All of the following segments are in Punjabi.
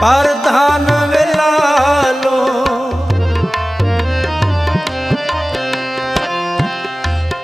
ਪਰ ਧਨ ਵੇਲਾ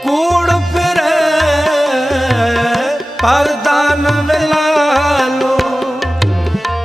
ਕੂੜ ਫਿਰੇ, ਪਰ ਧਨ ਵੇਲਾ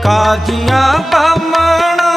ਕਾਜੀਆਂ ਬਾਮਣਾ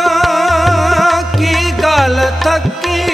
ਕੀ ਗੱਲ ਥੱਕੀ।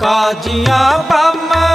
ਕਾਜੀਆਂ ਬਾਮਣਾ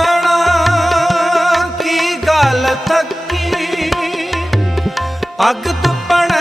ਅੱਗ ਤੁਪਣ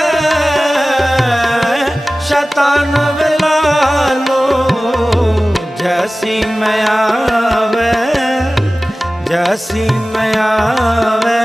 ਸ਼ੈਤਾਨ ਵਿਲਾਲੋ, ਜੈਸੀ ਮੈਂ ਆਵੇ, ਜੈਸੀ ਮੈਂ ਆਵੇ,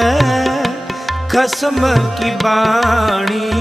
ਖਸਮ ਕੀ ਬਾਣੀ,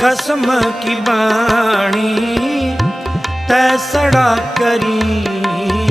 ਖਸਮ ਕੀ ਬਾਣੀ, ਤੈ ਸੜਾ ਕਰੀ